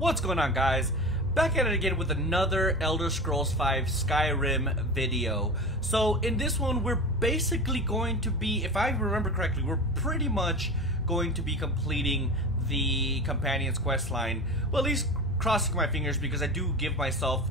What's going on guys? Back at it again with another Elder Scrolls V Skyrim video. So in this one we're basically going to be, if I remember correctly, we're pretty much going to be completing the Companion's quest line. Well at least crossing my fingers because I do give myself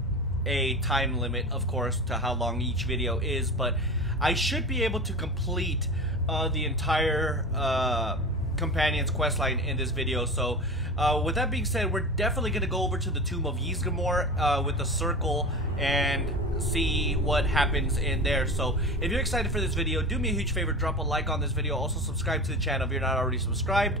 a time limit of course to how long each video is but I should be able to complete uh, the entire uh, Companion's questline in this video. So, uh, with that being said, we're definitely going to go over to the Tomb of Ysgramor uh, with the circle and see what happens in there. So, if you're excited for this video, do me a huge favor, drop a like on this video. Also, subscribe to the channel if you're not already subscribed,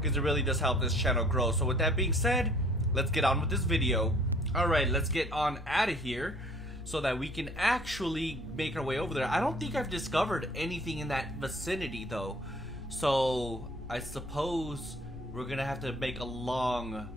because it really does help this channel grow. So, with that being said, let's get on with this video. Alright, let's get on out of here so that we can actually make our way over there. I don't think I've discovered anything in that vicinity though. So I suppose we're gonna have to make a long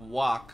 walk.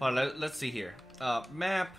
Hold on, let, us see here. Uh, map.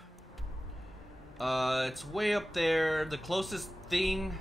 Uh, it's way up there. The closest thing.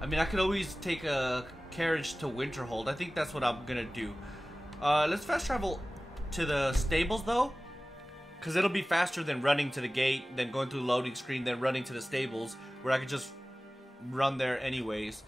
I mean, I could always take a carriage to Winterhold. I think that's what I'm gonna do. Uh, let's fast travel to the stables though. Because it'll be faster than running to the gate, then going through the loading screen, then running to the stables, where I could just run there anyways.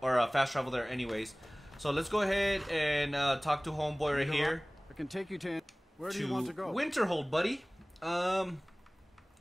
Or uh, fast travel there anyways. So let's go ahead and uh, talk to homeboy right here. I can take you to... Where to you want to go? Winterhold, buddy. Um,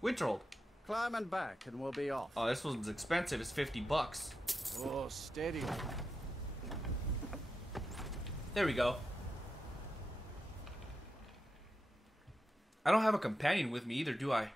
Winterhold. Climb and back, and we'll be off. Oh, this one's expensive. It's 50 bucks. Oh, steady. There we go. I don't have a companion with me either, do I?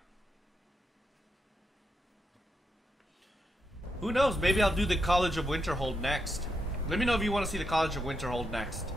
Who knows? Maybe I'll do the College of Winterhold next. Let me know if you want to see the College of Winterhold next.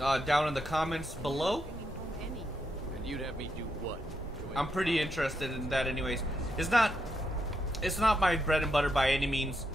Uh, down in the comments below. And you'd have me do what? I'm pretty interested in that anyways. It's not it's not my bread and butter by any means.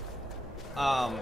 Um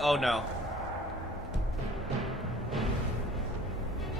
Oh no.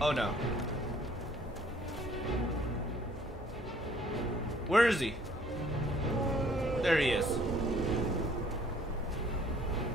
Oh no. Where is he? There he is.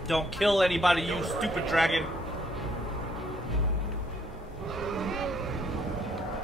Don't kill anybody, you stupid dragon.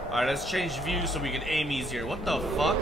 Alright, let's change view so we can aim easier. What the fuck?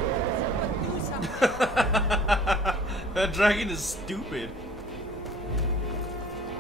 that dragon is stupid.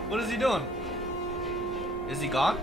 What is he doing? Is he gone?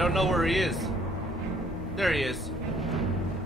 Don't know where he is. There he is.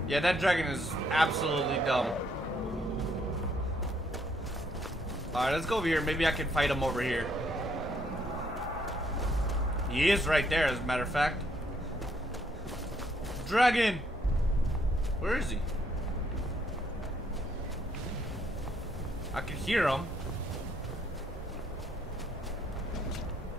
Yeah, that dragon is absolutely dumb. Alright, let's go over here. Maybe I can fight him over here. He is right there, as a matter of fact. Dragon! Where is he? I can hear him.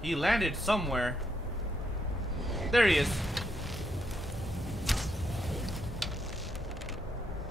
He landed somewhere. There he is.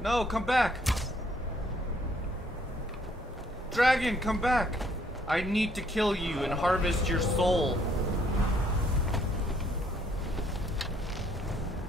No, come back. Dragon, come back. I need to kill you and harvest your soul.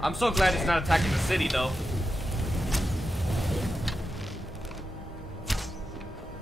I'm so glad he's not attacking the city, though.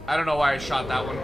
I don't know why I shot that one.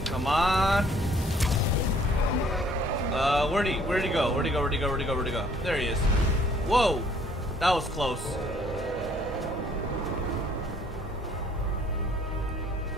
Come on. Uh, where'd he, where'd he go? Where'd he go? Where'd he go? Where'd he go? Where'd he go? There he is. Whoa! That was close.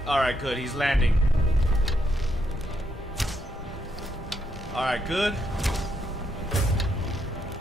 Alright, good. He's landing. Alright, good.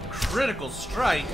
Critical strike?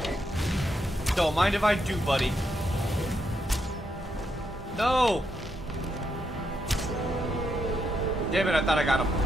Don't mind if I do, buddy. No! Damn it, I thought I got him.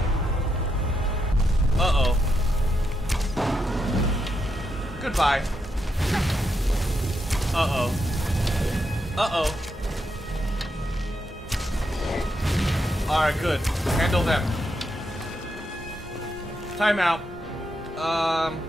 Uh-oh. Goodbye. Uh-oh. Uh-oh. Alright, good. Handle them. Time out. Um...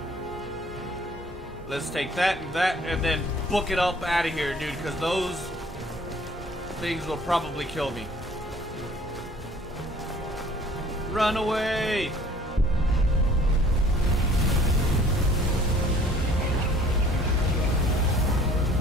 Let's take that and that and then book it up out of here, dude, because those things will probably kill me. Run away!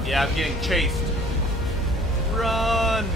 Yeah, I'm getting chased. Run!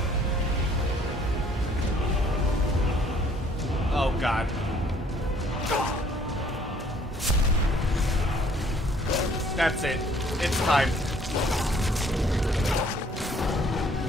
Oh god. That's it. It's time.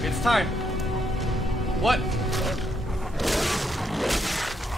It's time. What?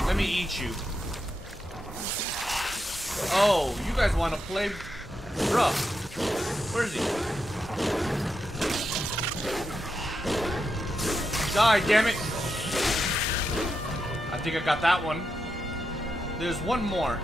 Let me eat you. Oh, you guys want to play rough. Where is he? Die, damn it. I think I got that one. There's one more.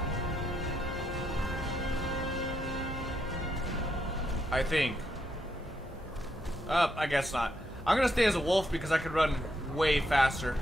I think. Uh, I guess not. I'm gonna stay as a wolf because I could run way faster.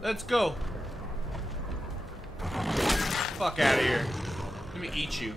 Let's go. Fuck out of here. Let me eat you.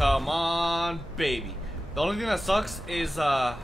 Come on, baby. The only thing that sucks is, uh,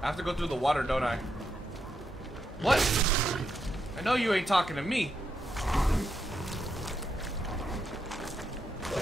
I have to go through the water, don't I? What? I know you ain't talking to me.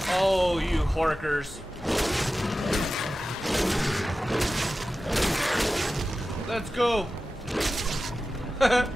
Oh, you horkers. Let's go.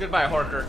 Goodbye, Horker.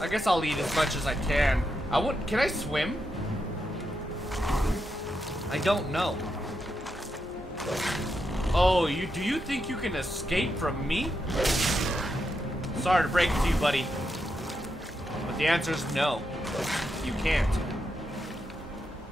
I guess I'll eat as much as I can. I would. Can I swim? I don't know. Oh, you do you think you can escape from me? Sorry to break it to you, buddy. But the answer is no. You can't.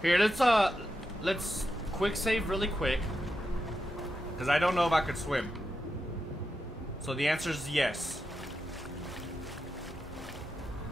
Here, let's uh let's quick save really quick. Cause I don't know if I could swim. So the answer is yes.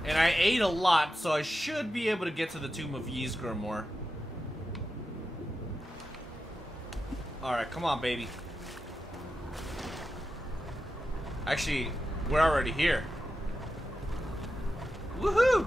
And I ate a lot, so I should be able to get to the Tomb of Ysgramor. Alright, come on, baby. Actually, we're already here. Woohoo!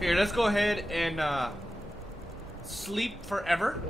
Here, let's go ahead and uh, sleep forever.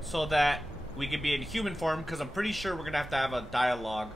So that we can be in human form, because I'm pretty sure we're going to have to have a dialogue.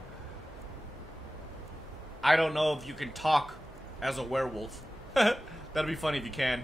I don't know if you can talk as a werewolf. That'd be funny if you can.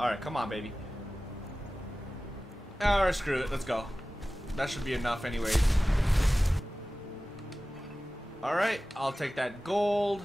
Alright, come on, baby. Alright, screw it. Let's go. That should be enough anyways. Alright, I'll take that gold.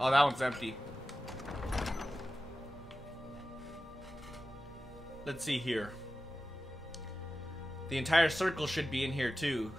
Oh, that one's empty. Let's see here. The entire circle should be in here too.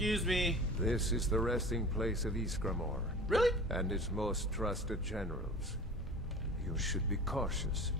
Excuse me. This is the resting place of Ysgramor. Really? And its most trusted generals. You should be cautious.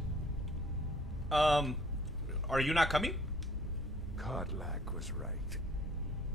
Um, are you not coming? Kodlak was right.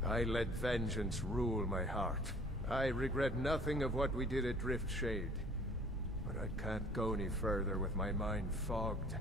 I let vengeance rule my heart. I regret nothing of what we did at Driftshade. But I can't go any further with my mind fogged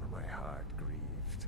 or my heart grieved.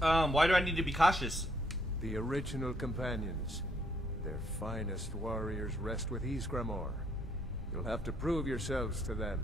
Um, why do I need to be cautious? The original companions, their finest warriors rest with Ysgramor. You'll have to prove yourselves to them.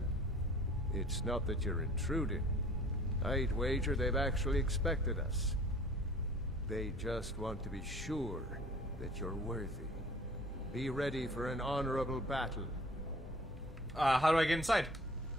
It's not that you're intruding. I'd wager they've actually expected us. They just want to be sure that you're worthy. Be ready for an honorable battle. Uh, how do I get inside?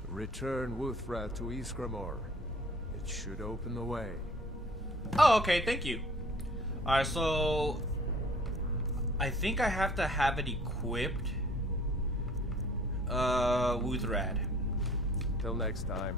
Return Wuuthrad to Ysgramor. It should open the way. Oh, okay, thank you. Alright, so... I think I have to have it equipped. Uh, Wuuthrad. Till next time.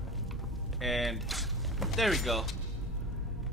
And there we go.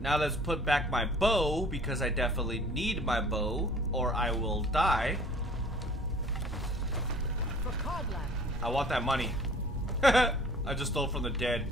Now let's put back my bow, because I definitely need my bow, or I will die. I want that money. I just stole from the dead.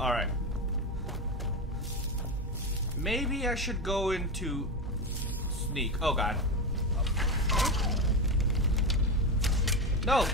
Alright. Maybe I should go into sneak. Oh god. No!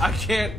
I can't.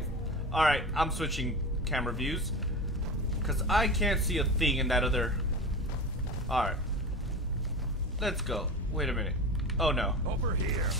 Alright, I'm switching camera views. Because I can't see a thing in that other. Alright. Let's go. Wait a minute. Oh no. Over here.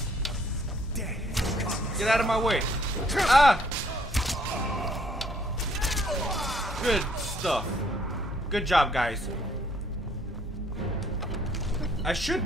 Get out of my way. Ah! Good stuff. Good job, guys. I should.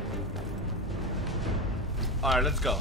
Alright, let's go.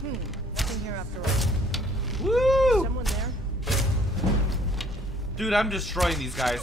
Hmm. Nothing here after all. Woo! Someone there? Dude, I'm destroying these guys.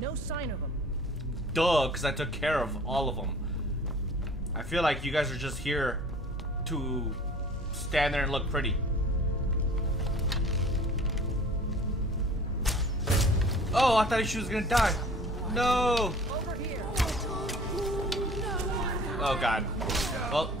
No sign of them. Duh, because I took care of all of them. I feel like you guys are just here to stand there and look pretty. Oh, I thought she was gonna die. No. Oh god. Well,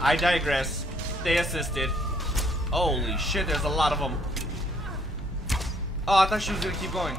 I digress. They assisted. Holy shit, there's a lot of them. Oh, I thought she was gonna keep going.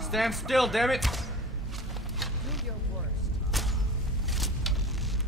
Stand still, damn it.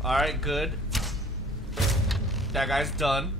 Alright, good. That guy's done.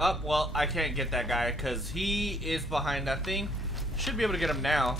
Up, oh, well, I can't get that guy because he is behind that thing. Should be able to get him now.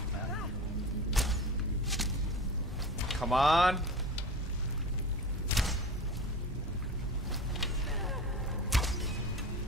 Come on.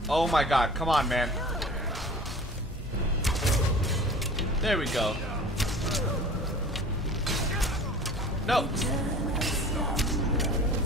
Oh my god, come on, man. There we go. No.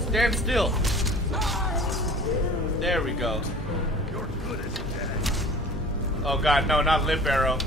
Stand still. There we go. Oh god, no, not Lip Arrow.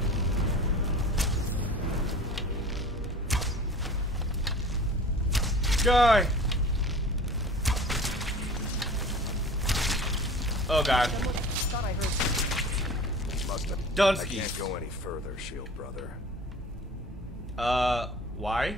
Die! Oh god. Thought I heard. Must have. I Dunsky. can't go any further, Shield brother. Uh, why?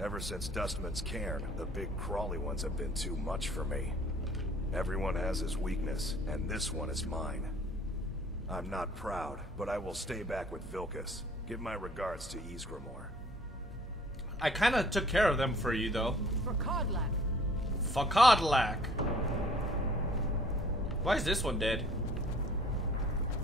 Ever since Dustman's cairn, the big crawly ones have been too much for me. Everyone has his weakness, and this one is mine. I'm not proud, but I will stay back with Vilkas. Give my regards to Ysgramor. I kind of took care of them for you, though. For Kodlak. Fakadlak. Why is this one dead?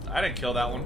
I didn't kill that one.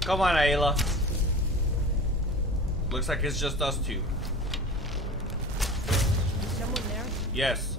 Come on, Aela. Looks like it's just us two. Someone there? Yes.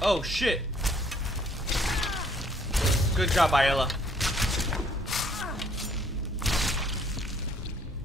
Oh, shit. Good job, Aela.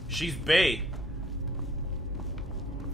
She's Bay.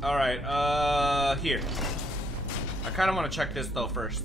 Alright, uh, here. I kind of want to check this, though, first.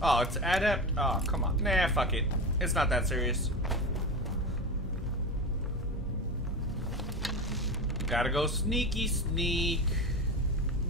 Oh, it's adept? Oh, come on. Nah, fuck it. It's not that serious. Gotta go sneaky sneak.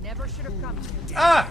Never should have come to. Ah!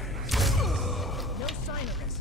No sign of us.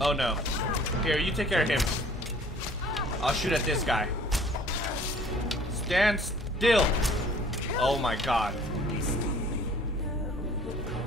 Oh no. Here, you take care of him. I'll shoot at this guy. Stand still. Oh my god.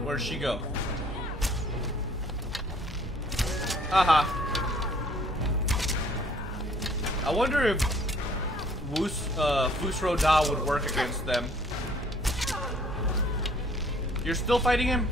Where'd she go? Aha. I wonder if Woos, uh, Fus Ro Dah would work against them. You're still fighting him?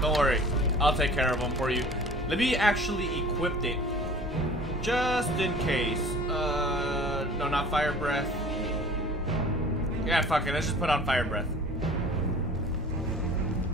Don't worry. I'll take care of him for you. Let me actually equip it. Just in case. Uh, no, not fire breath. Yeah, fuck it. Let's just put on fire breath.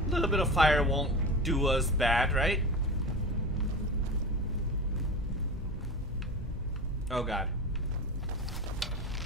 A little bit of fire won't do us bad, right? Oh god.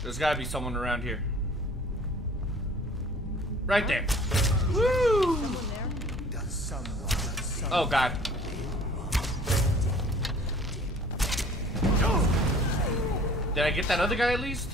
There's gotta be someone around here. Right there. Woo! There? Oh god. Did I get that other guy at least?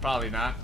Probably not.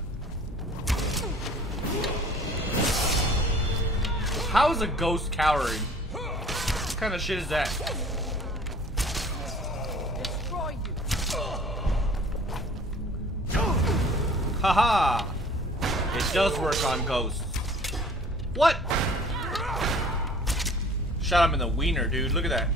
How is a ghost cowering? What kind of shit is that? Haha! It does work on ghosts. What? Shot him in the wiener, dude. Look at that.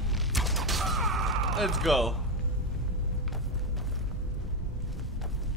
Let's go.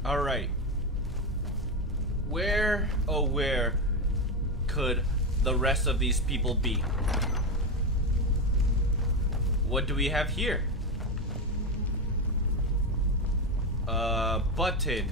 Alright. Where, oh where, could the rest of these people be? What do we have here? Uh, button.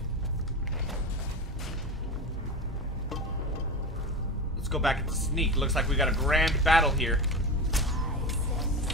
Let's go back and sneak. Looks like we got a grand battle here.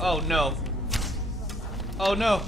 Oh no. Oh no.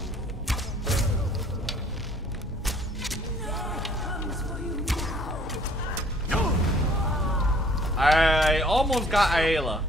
I almost got Aela.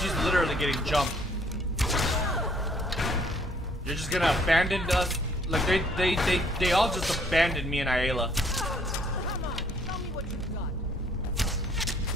She's literally getting jumped. You're just gonna abandon us? Like they they they they all just abandoned me and Aela.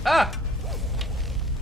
Ah!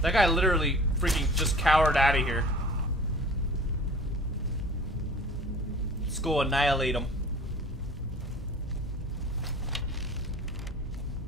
That guy literally freaking just cowered out of here. Let's go annihilate him.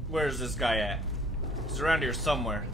Where's this guy at? He's around here somewhere.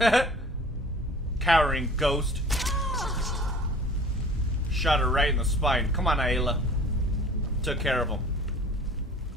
Cowering ghost. Shot her right in the spine. Come on, Aela. Took care of him.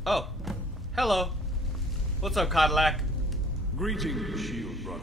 Oh. Hello. What's up, Cadillac? Greetings, Shield Brother.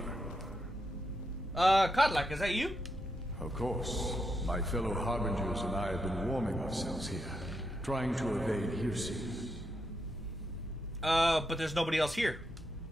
Uh, Cadillac, is that you? Of course, my fellow Harbingers and I have been warming ourselves here, trying to evade Hircine. Uh, but there's nobody else here.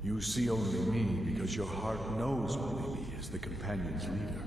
You see only me because your heart knows only me as the Companion's leader.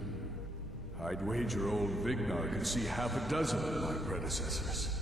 I'd wager old Vignar could see half a dozen of my predecessors.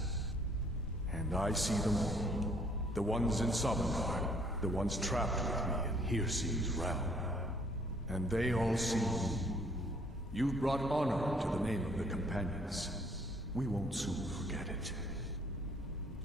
And I see them all. The ones in Sovngarde, the ones trapped with me in Hircine's realm. And they all see you. You've brought honor to the name of the Companions. We won't soon forget it.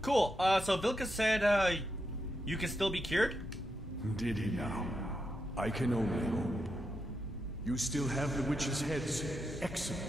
Cool. Uh, so Vilka said, uh, you can still be cured? Did he now? I can only hope. You still have the witches' heads. Excellent.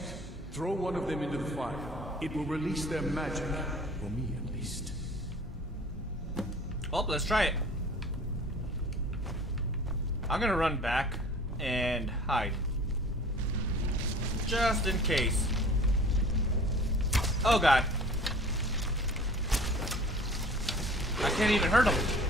Throw one of them into the fire. It will release their magic. For me, at least. Well, let's try it. I'm gonna run back and hide. Just in case. Oh god. I can't even hurt him.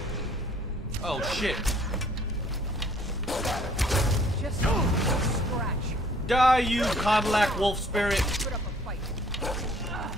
Oh shit. Just scratch. Die, you Cadillac Wolf Spirit. Put up a fight.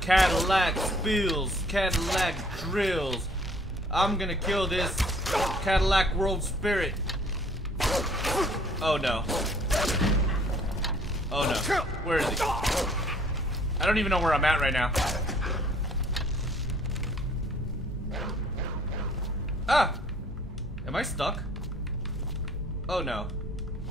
Cadillac spills. Cadillac drills. I'm gonna kill this Cadillac World Spirit. Oh no. Oh no. Where is he? I don't even know where I'm at right now. Ah! Am I stuck? Oh no.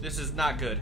This is not good.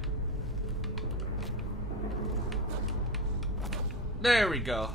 There we go.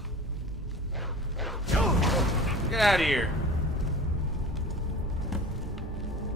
Get out of here.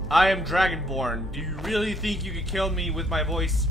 I am Dragonborn. Do you really think you could kill me with my voice?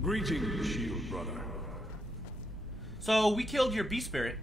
Greetings, Shield Brother. So, we killed your beast spirit.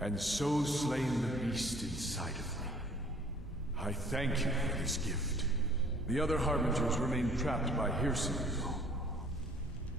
And so slain the beast inside of. I thank you for this gift. The other Harbingers remain trapped by Hircine.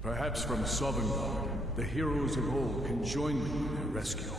Perhaps from Sovngarde, the heroes of old can join me in their rescue.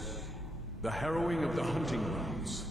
The harrowing of the hunting grounds.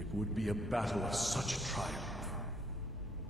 It would be a battle of such triumph.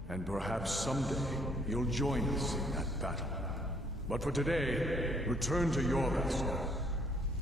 And perhaps someday you'll join us in that battle. But for today, return to your master.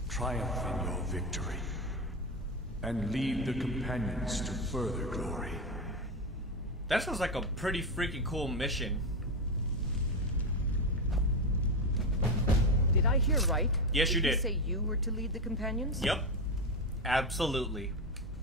Triumph in your victory. And lead the companions to further glory. That sounds like a pretty freaking cool mission. Did I hear right? Yes, you He did. say you were to lead the companions? Yep. Absolutely.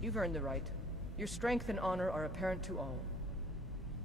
You've earned the right. Your strength and honor are apparent to all.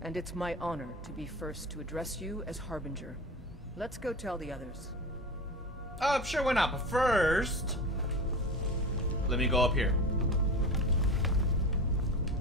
And it's my honor to be first to address you as Harbinger. Let's go tell the others. Oh, sure, why not? But first, let me go up here.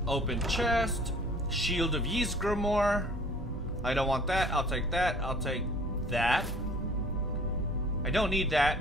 Open chest, shield of Ysgramor. I don't want that. I'll take that. I'll take that. I don't need that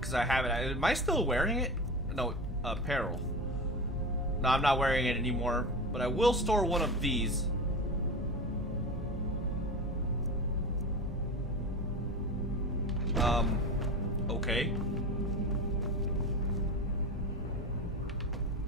because I have it. Am I still wearing it? No, apparel. No, I'm not wearing it anymore. But I will store one of these. Um, okay.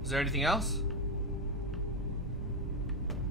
Is there anything else?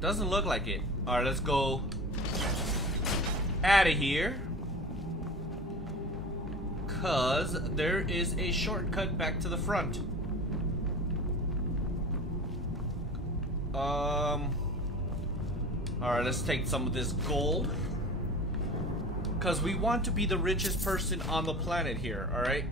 Doesn't look like it. Alright, let's go out of here. Cause there is a shortcut back to the front. Um Alright, let's take some of this gold. Because we want to be the richest person on the planet here, alright?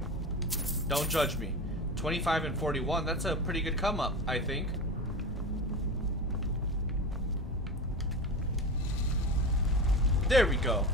Don't judge me. 25 and 41, that's a pretty good come up, I think. There we go.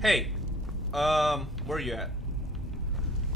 Hey, um, where are you at?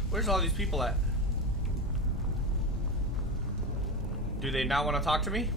Where's all these people at? Do they not want to talk to me?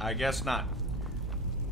I guess not.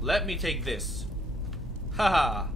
Let me take this. Haha.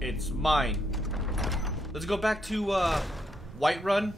it's mine. Let's go back to uh, Whiterun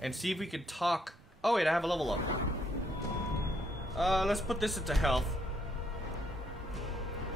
and see if we can talk. Oh wait, I have a level up. Uh, let's put this into health.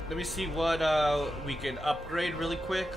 Let me see what uh, we can upgrade really quick.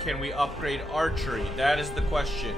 Can we upgrade archery? That is the question.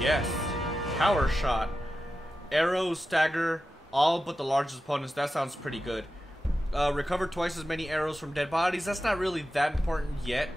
Yes. Power shot. Arrows stagger all but the largest opponents. That sounds pretty good. Uh, recover twice as many arrows from dead bodies. That's not really that important yet.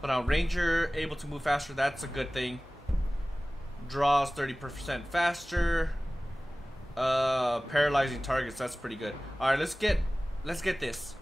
But on Ranger, able to move faster. That's a good thing. Draws 30% faster. Uh, paralyzing targets. That's pretty good. All right, let's get let's get this.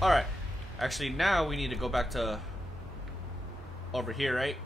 All right. Actually, now we need to go back to over here, right?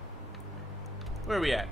Where are we at?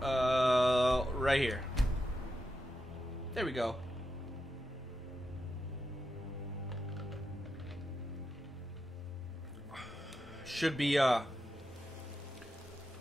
Uh, right here. There we go. Should be, uh...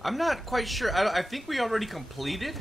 I'm not quite sure. I, I think we already completed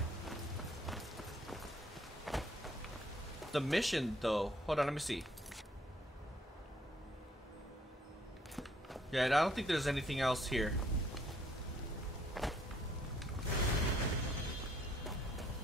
the mission, though. Hold on, let me see. Yeah, I don't think there's anything else here.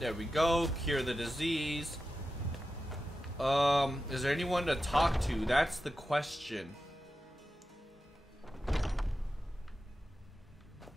There we go. Cure the disease. Um, is there anyone to talk to? That's the question.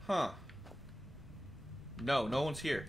Huh. No, no one's here.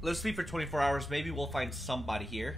Let's sleep for 24 hours. Maybe we'll find somebody here.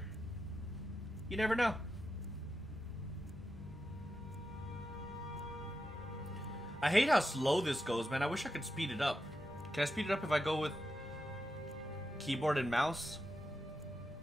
You never know. I hate how slow this goes, man. I wish I could speed it up. Can I speed it up if I go with keyboard and mouse?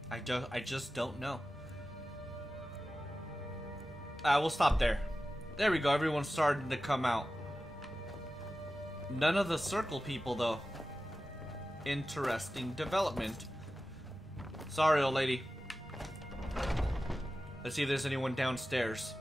I don't. I just don't know. Uh, we'll stop there. There we go. Everyone's starting to come out. None of the circle people, though. Interesting development. Sorry, old lady. Let's see if there's anyone downstairs.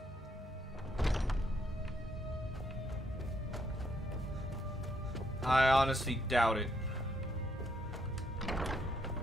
I honestly doubt it.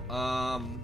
Um...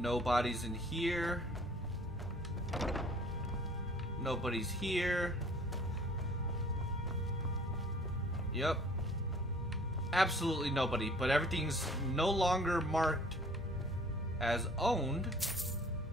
Nobody's in here. Nobody's here. Yep. Absolutely nobody, but everything's no longer marked as owned.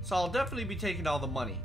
So I'll definitely be taking all the money.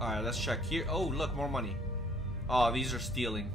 Alright, let's check here. Oh, look, more money. Oh, these are stealing.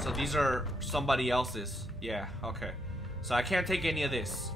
So these are somebody else's. Yeah, okay. So I can't take any of this.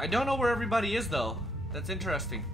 I don't know where everybody is, though. That's interesting.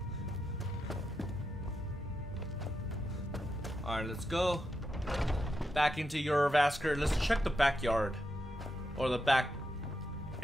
Alright, let's go. Back into Jorrvaskr. Let's check the backyard. Or the back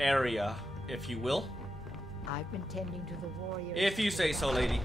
area, if you will. I've been tending to the warriors. If you say so, lady.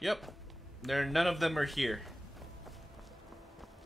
Yep. There, none of them are here.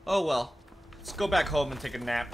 Oh well. Let's go back home and take a nap.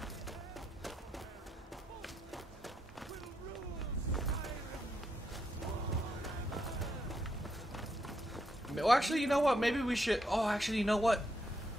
Well, actually, you know what? Maybe we should... Oh, actually, you know what?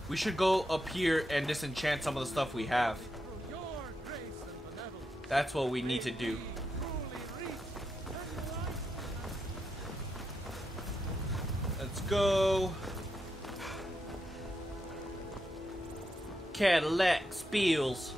We should go up here and disenchant some of the stuff we have. That's what we need to do. Let's go. Cadillac Spiels.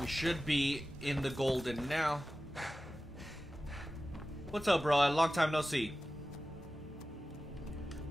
We should be in the golden now. What's up, bro? Long time no see.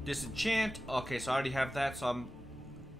Disenchant. Okay, so I already have that, so I'm...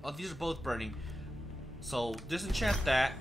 Oh, these are both burning. So, disenchant that.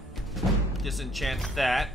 Disenchant that.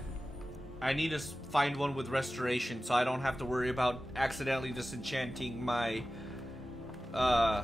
I need to find one with restoration, so I don't have to worry about accidentally disenchanting my... Uh...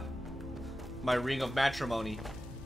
My ring of matrimony.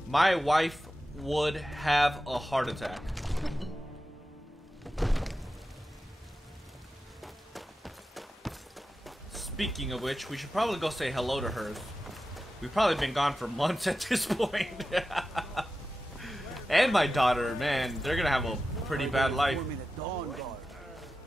My wife would have a heart attack. Speaking of which, we should probably go say hello to her. We've probably been gone for months at this point. and my daughter, man, they're gonna have a pretty bad life.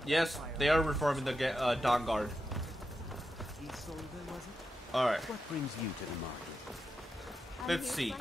Yes, they are reforming the uh, Dawn Guard. Alright. What brings you to the market? Let's see.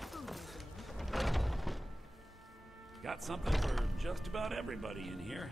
Got something for just about everybody in here.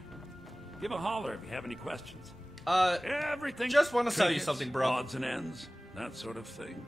Give a holler if you have any questions. Uh, Everything. just wanna tell you something, bro. Odds and ends, that sort of thing.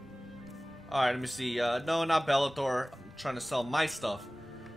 Alright, let me see. Uh, no, not Belethor. I'm trying to sell my stuff.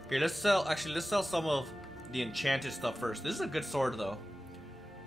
Here, let's sell. Actually, let's sell some of the enchanted stuff first. This is a good sword, though.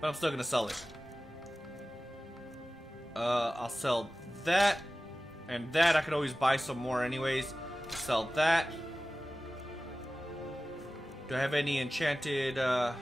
But I'm still gonna sell it. Uh, I'll sell that. And that, I could always buy some more anyways. Sell that. Do I have any enchanted, uh...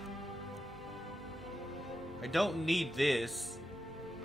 I don't need this.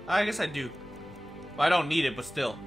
I guess I do. I don't need it, but still.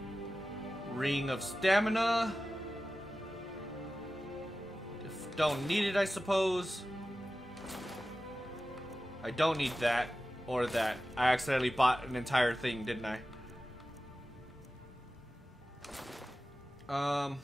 Ring of Stamina. If don't need it, I suppose. I don't need that or that. I accidentally bought an entire thing, didn't I? Um.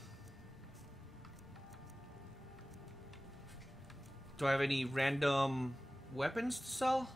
Do I have any random weapons to sell?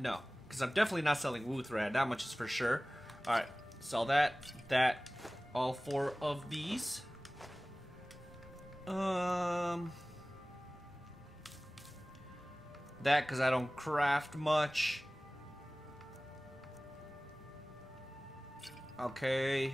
No, because I'm definitely not selling Wuuthrad. That much is for sure. All right, sell that, that, all four of these. Um, that because I don't craft much. Okay.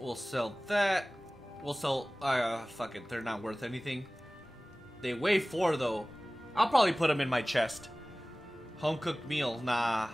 We'll sell that. We'll sell. Uh, fuck it. They're not worth anything. They weigh four though. I'll probably put them in my chest. Home cooked meal. Nah.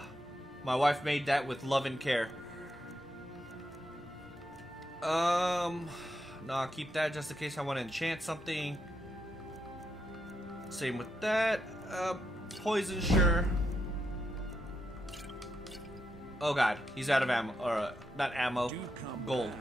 My wife made that with love and care. Um. Nah, keep that just in case I want to enchant something. Same with that. Uh, poison, sure. Oh god, he's out of ammo. Or, uh, not ammo. Gold.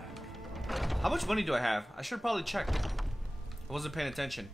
How much money do I have? I should probably check. I wasn't paying attention.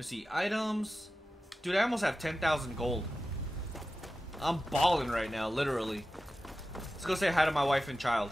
Let's see. Items. Dude, I almost have 10,000 gold. I'm balling right now, literally. Let's go say hi to my wife and child.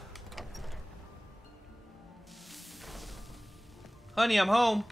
Honey, I'm home.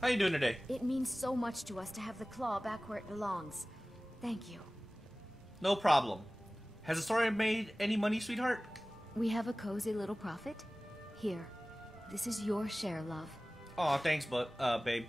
How you doing today? It means so much to us to have the claw back where it belongs. Thank you. No problem. Has the story made any money, sweetheart? We have a cozy little profit. Here, this is your share, love. Aw, thanks, but uh, babe.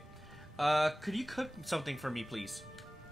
Uh, could you cook something for me, please?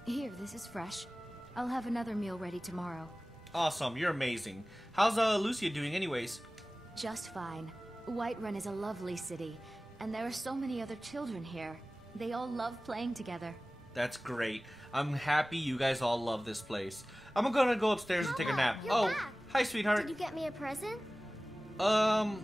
Here, this is fresh. I'll have another meal ready tomorrow. Awesome, you're amazing. How's uh Lucia doing, anyways? Just fine. Whiterun is a lovely city, and there are so many other children here. They all love playing together. That's great. I'm happy you guys all love this place. I'm gonna go upstairs and take a nap. oh, back. hi, sweetheart. Did you get me a present? Um,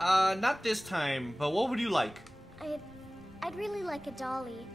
uh, not this time. But what would you like? I'd, I'd really like a dolly.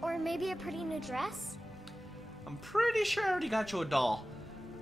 Or maybe a pretty new dress? I'm pretty sure I already got you a doll.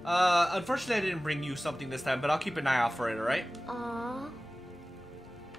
Uh, unfortunately, I didn't bring you something this time, but I'll keep an eye out for it. All right? Aww.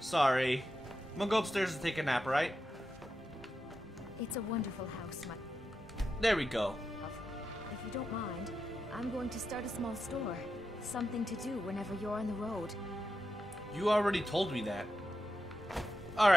Sorry. I'm gonna go upstairs and take a nap. all Right? It's a wonderful house, my There we go. If you don't mind, I'm going to start a small store. Something to do whenever you're on the road. You already told me that. All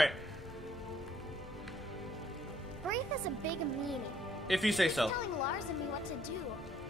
Braith is a big meanie. If you say so. Telling Lars and me what to do.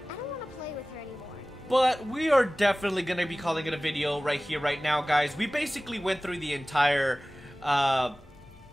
I don't want to play with her anymore. But we are definitely going to be calling it a video right here, right now, guys. We basically went through the entire, uh,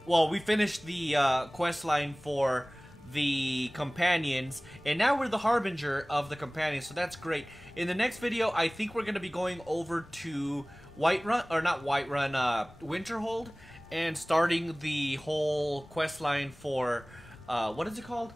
well, we finished the uh, quest line for the companions, and now we're the harbinger of the companions, so that's great. In the next video, I think we're going to be going over to Whiterun, or not Whiterun, uh, Winterhold, and starting the whole quest line for, uh, what is it called?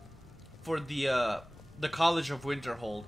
For the, uh, the College of Winterhold.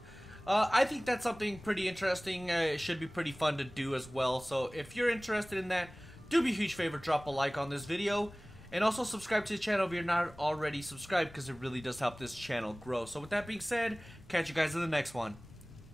Uh, I think that's something pretty interesting. Uh, it should be pretty fun to do as well. So if you're interested in that, do me a huge favor, drop a like on this video. And also subscribe to the channel if you're not already subscribed because it really does help this channel grow. So with that being said, catch you guys in the next one.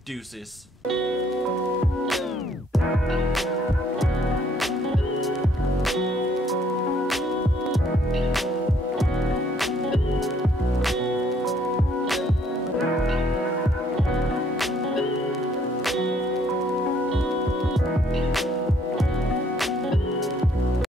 Deuces.